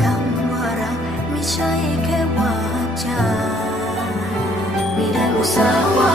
คำว่ารัก ไม่ใช่แค่วาจามีได้อุตสาห์ว่า